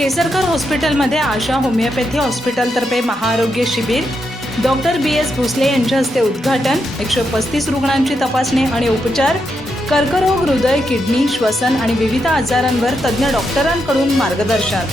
केसरकर हॉस्पिटलमध्ये आशा होमिओपॅथी हॉस्पिटलतर्फे महाआरोग्य शिबिर. डॉक्टर बी एस भोसले यांच्या हस्ते उद्घाटन एकशे पस्तीस रुग्णांची तपासणी आणि उपचार कर्करोग हृदय किडनी श्वसन आणि विविध आजारांवर तज्ज्ञ डॉक्टरांकडून मार्गदर्शन.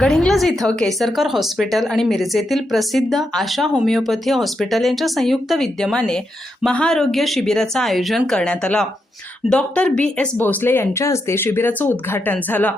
गडिंग्लज इथं केसरकर हॉस्पिटल आणि मिरजेतील प्रसिद्ध आशा होमिओपॅथी हॉस्पिटल यांच्या संयुक्त विद्यमाने महाआरोग्य शिबिराचं आयोजन करण्यात आलं. डॉक्टर बी एस भोसले यांच्या हस्ते शिबिराचं उद्घाटन झालं.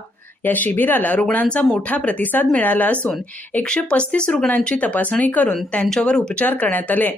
या शिबिराला रुग्णांचा मोठा प्रतिसाद मिळाला असून एकशे पस्तीस रुग्णांची तपासणी करून त्यांच्यावर उपचार करण्यात आले.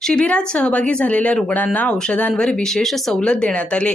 शिबिरात सहभागी झालेल्या रुग्णांना औषधांवर विशेष सवलत देण्यात आले.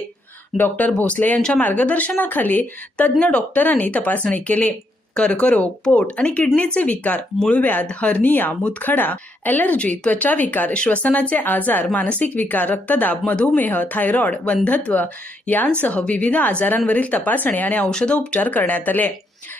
डॉक्टर भोसले यांच्या मार्गदर्शनाखाली तज्ज्ञ डॉक्टरांनी तपासणी केली. कर्करोग पोट आणि किडनीचे विकार मूळव्याध हर्निया मुतखडा ॲलर्जी त्वचा विकार श्वसनाचे आजार मानसिक विकार रक्तदाब मधुमेह थायरॉइड वंधत्व यांसह विविध आजारांवरील तपासणी आणि औषधोपचार करण्यात आले.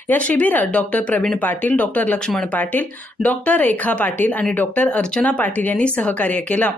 या शिबिरात doctor Praveen Patil doctor Laxman Patil doctor Rekha Patil आणि डॉक्टर अर्चना पाटील यांनी सहकार्य केलं.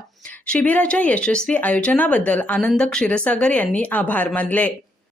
शिबिराच्या यशस्वी आयोजनाबद्दल आनंद क्षीरसागर यांनी आभार मानले.